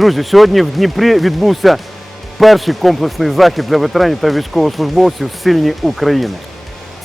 Друзі, сьогодні в Дніпрі відбувся перший комплексний захід для ветеранів та військовослужбовців Сильні України.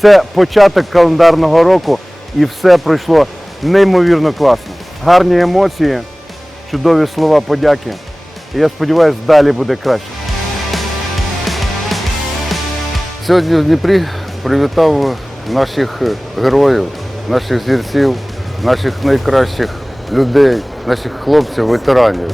Це початок календарного року і все пройшло неймовірно класно. Гарні емоції, чудові слова подяки. І я сподіваюся, далі буде краще. Сьогодні в Дніпрі привітав наших героїв, наших зірців, наших найкращих людей, наших хлопців, ветеранів.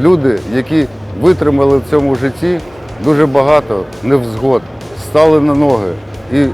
Люди, які витримали в цьому житті дуже багато невзгод, стали на ноги і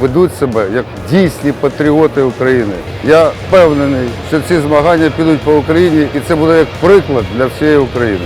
ведуть себе як дійсні патріоти України. Я впевнений, що ці змагання підуть по Україні і це буде як приклад для всієї України.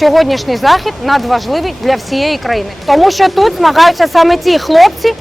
Сьогоднішній захід надважливий для всієї країни, тому що тут змагаються саме ті хлопці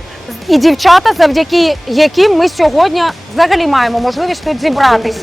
і дівчата, завдяки яким ми сьогодні взагалі маємо можливість тут зібратись.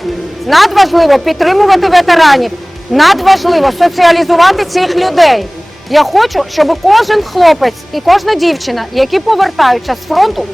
Надважливо підтримувати ветеранів, надважливо соціалізувати цих людей. Я хочу, щоб кожен хлопець і кожна дівчина, які повертаються з фронту,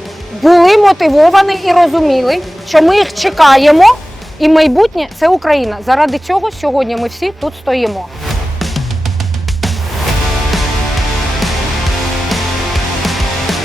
були мотивовані і розуміли, що ми їх чекаємо, і майбутнє це Україна. Заради цього сьогодні ми всі тут стоїмо.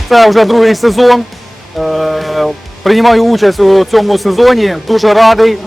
Це вже другий сезон. Е, Приймаю участь у цьому сезоні. Дуже радий,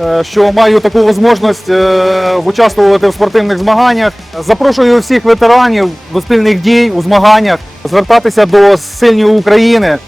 е, що маю таку можливість е, участвувати в спортивних змаганнях. Запрошую всіх ветеранів до спільних дій у змаганнях, звертатися до сильної України.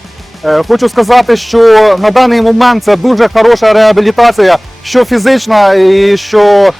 Хочу сказати, що на даний момент це дуже хороша реабілітація, що фізична і що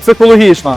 психологічна.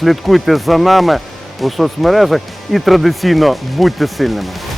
Слідкуйте за нами у соцмережах і традиційно будьте сильними.